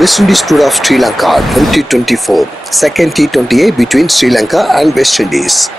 West Indies Tour of Sri Lanka 2024 second T20I between Sri Lanka and West Indies.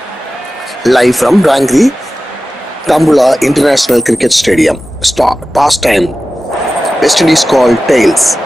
Live from Rangiri, Dambulla International Cricket Stadium. Start past time. West Indies called tails.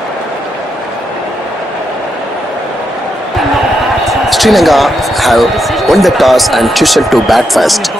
Sri Lanka have won the toss and chosen to bat first.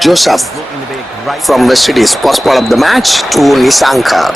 Joseph It's looking to be a From. West Indies, first ball of the match to Nissanka.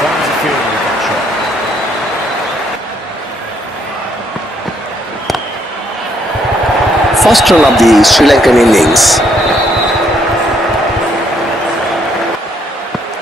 Finds the fielder with that shot. First run of the Sri Lankan innings.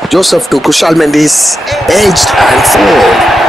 Joseph to Kusal Mendis, edged and four.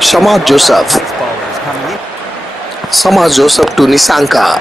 Shamar Joseph. Shamar Joseph to Nissanka.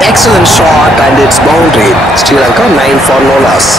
Excellent shot and it's boundary. Sri Lanka 9 for no loss.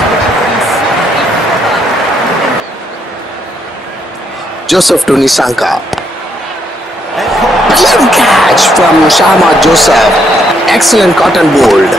Joseph to Nissanka. Brilliant catch from Shamar Joseph. Excellent cotton bowled.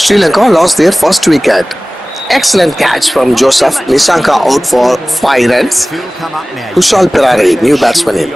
Sri Lanka lost their first wicket. Excellent catch from Joseph. Nissanka out for 5 runs. Kusal Perera, new batsman in.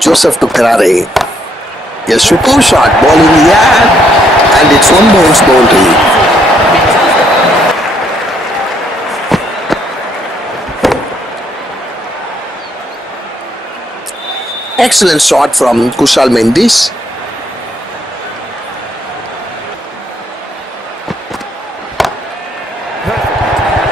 Joseph to Ferrari. A super shot, ball in the air, and it's one bounce boundary. Excellent shot from Kusal Mendis.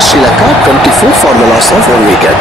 Sri Lanka 24 for the loss of one wicket.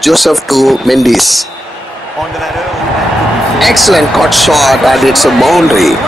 Joseph to be Excellent cut shot and it's a boundary.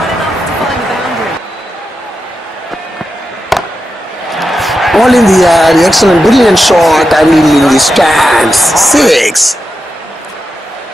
All in the air, excellent brilliant shot and in, the stands. Six.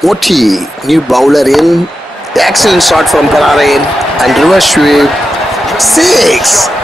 Moti, new bowler in. Excellent shot from Perera and reverse sweep. Six.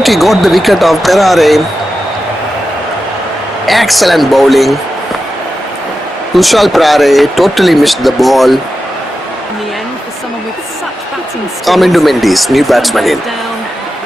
Motie got the wicket of Perera. Excellent bowling. Kusal Perera totally missed the ball. In the end, for someone with such batting skills. Kamindu Mendis, new batsman in. Down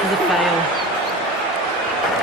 is a fail.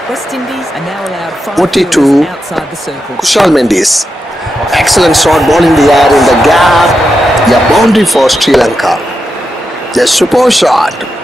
West Indies are now allowed five 42. outside the circle. Kusal Mendis. Excellent shot, ball in the air in the gap. Yeah, boundary for Sri Lanka. Just super shot.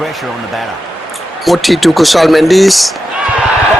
Pressure on the batter. Motie to Kusal Mendis.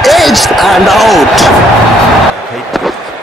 Edged and out.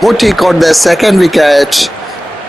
Motie caught the second wicket.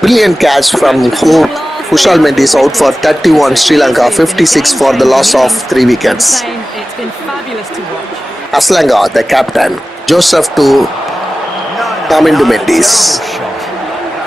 Brilliant catch from. Kusal Mendis out for 31. Sri Lanka 56 for the loss of 3 wickets. Saying It's been fabulous to watch. Asalanka, the captain. Joseph to No, no, Kamindu no, Mendis. terrible shot.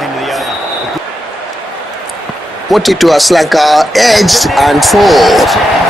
Into the over. Motie to Asalanka. Edged and 4.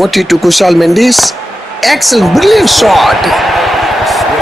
Motie to Kusal Mendis. Excellent, brilliant shot.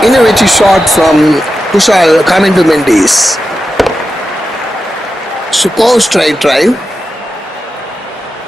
Innovative shot from Kusal coming to Mendis. Super straight drive.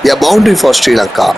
A boundary for Sri Lanka.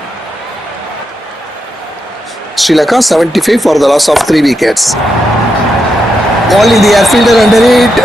Sri Lanka 75 for the loss of 3 wickets. Ball in the air, fielder under it.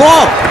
Walk.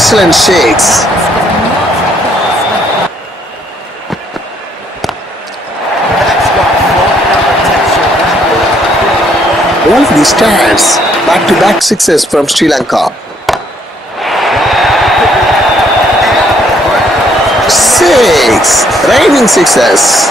Excellent shakes. All the stands. Back to back sixes from Sri Lanka. Six. Raining sixes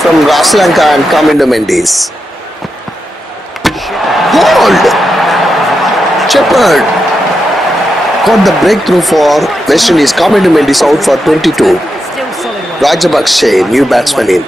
from Sri Lanka and Kamindu Mendis. Hold. Shepherd. Got the breakthrough for West Indies. Kamindu Mendis out for 22. Still solid work. Rajapaksa, new batsman in.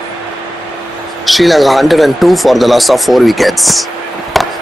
Sri Lanka 102 for the loss of 4 wickets.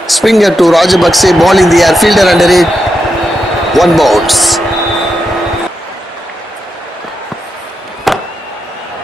Springer to Rajapaksa, ball in the air, fielder under it. One bounce.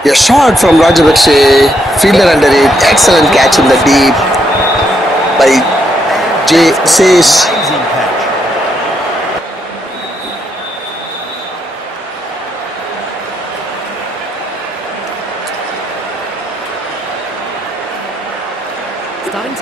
A shot from Rajapaksa, fielder under it. Excellent catch in the deep by J. Says. Amazing catch.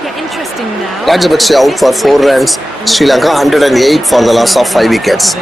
Starting interesting now. Rajapaksa out for 4 runs. Sri Lanka 108 for the loss of 5 wickets.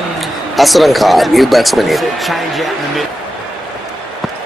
Hasaranga, new batsman in. Change out in the.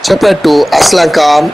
Chapter to Asalanka.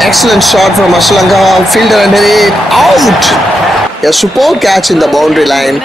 Excellent shot from Asalanka. Fielder under it. Out! A superb catch in the boundary line.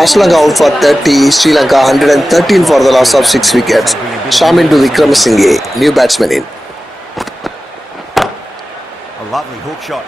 Asalanka out for 30. Sri Lanka 113 for the loss of 6 wickets. Shamin to Wickramasinghe. New batsman in. A lovely hook shot.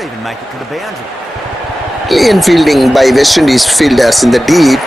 Might even make it to the boundary. Clean fielding by West Indies fielders in the deep.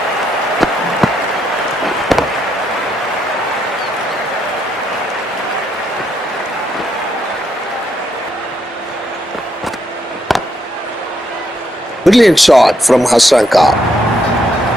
Brilliant shot from Hasaranga.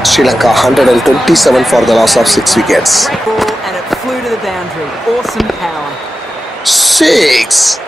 Sri Lanka 127 for the loss of 6 wickets. Great ball and it flew to the boundary. Awesome power. 6.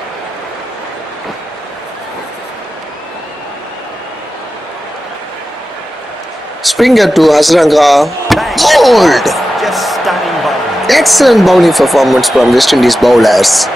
Springer to Hasaranga. Bang. Hold! Just stunning bowling. Excellent bowling performance from West Indies bowlers.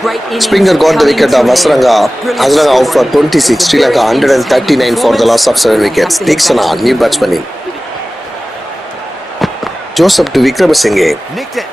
Great innings. Springer got the coming wicket to of an Hasaranga. end. Brilliant Hasaranga out for scoring. 26. Sri Lanka Very 139 for the loss of 7 wickets. Fantastic Theekshana, batsman. new batsman in. Joseph to Wickramasinghe. Nicked it.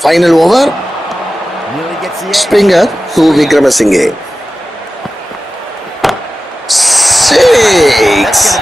Final over. Nearly gets the edge. Springer to Wickramasinghe. Six.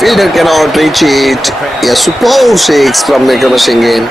Fielder cannot reach it. A superb six from Wickramasinghe.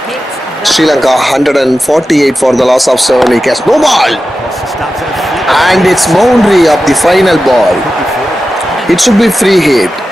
Sri Lanka 148 for the loss of 7 wickets. No ball. Across the stumps and a flip. And it's boundary of the final ball. Could be forward. It should be free hit.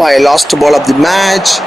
By last ball of the match.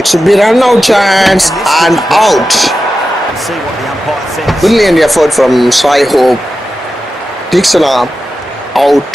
It should be run out chance and out. See what the umpire says. Brilliant effort from Shai Hope. Theekshana uh, out.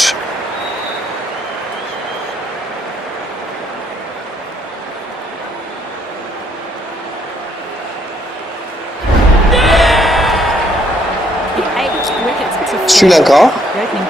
Sri Lanka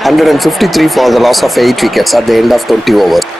153 for the loss of 8 wickets at the end of 20 overs.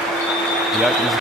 The openers